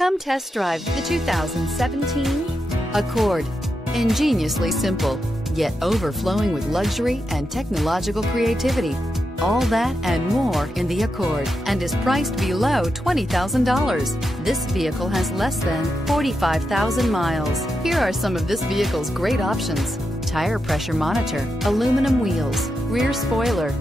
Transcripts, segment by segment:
Come test drive the 2017 Accord. Ingeniously simple, yet overflowing with luxury and technological creativity. All that and more in the Accord and is priced below $20,000. This vehicle has less than 45,000 miles. Here are some of this vehicle's great options tire pressure monitor, aluminum wheels, rear spoiler,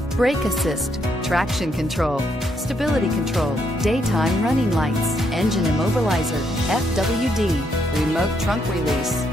brake assist, traction control, stability control, daytime running lights, engine immobilizer, FWD, remote trunk release.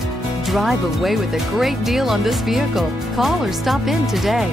Drive away with a great deal on this vehicle. Call or stop in today.